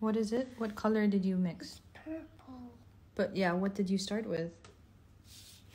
What is it? What color did you mix? Purple. But yeah, what did you start with?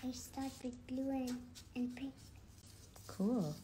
I start with blue and, and pink. Cool.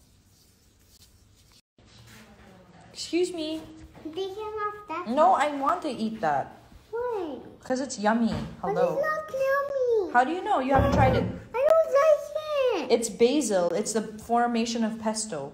Excuse me. I'm taking off that. No, I want to eat that Why? because it's yummy. But Hello. it's not yummy. How do you know? You haven't tried it. I don't like it. It's basil. It's the formation of pesto.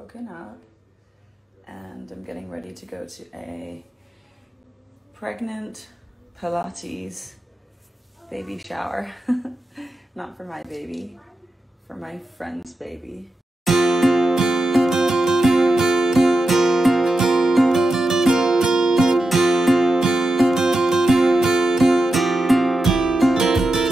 Woken up and I'm getting ready to go to a pregnant Pilates baby shower. Not for my baby, for my friend's baby.